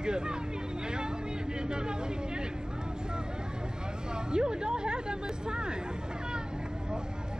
good. You don't have that much time.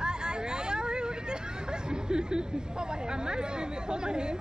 I, I, I already want to get Hold my hand. I might scream it. Hold my hand.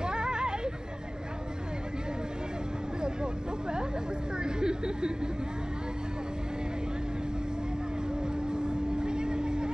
Why? We're gonna go so fast and we're three.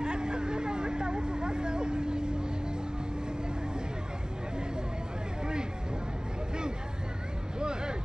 I I think I'm gonna start with myself. Three, two, one.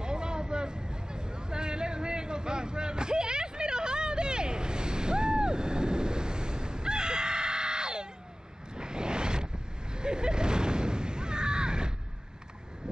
Hold on, bro. Stand, let his hand go through the grab it. He asked me to hold it. Woo!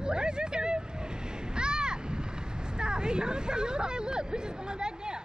what did you say? Ah! You okay? You okay? Look, we're just ah. going back down.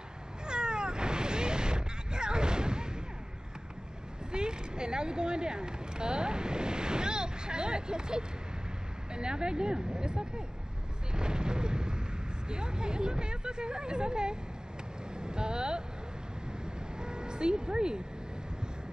See? And now we're going down. Up. No, I can't take it. And now back down. It's okay. See? You okay? It's okay. It's okay. It's okay. Up. See? Breathe.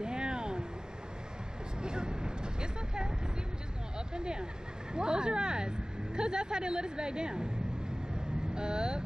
Down. It's okay. See, we're just going up and down. Why? Close your eyes. Because that's how they let us back down. Up.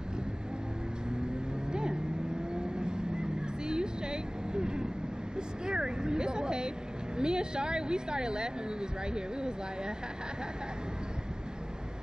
Down. See, you straight. It's scary It's go up. okay. Me and Shari, we started laughing when we was right here. We was like,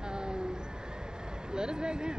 um, let us back down.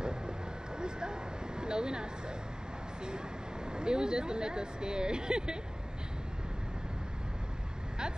Are we stuck? No, we're not stuck. See, it was just to make us scared.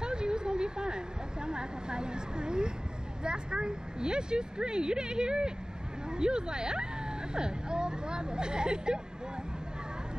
Told you it was gonna be fine. Okay, I'm not gonna find you scream. Did I scream? Yes, you screamed. You didn't hear it. No. You was like, ah. Oh, brother.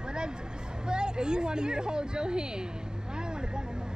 But I just, but And you wanted me to hold your hand. I don't want to go no more.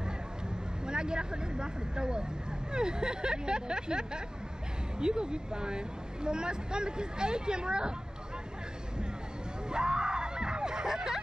When I get off of this, I'm gonna throw up. you gonna be fine. But my stomach is aching, bro.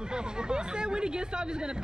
He said when he gets off, he's gonna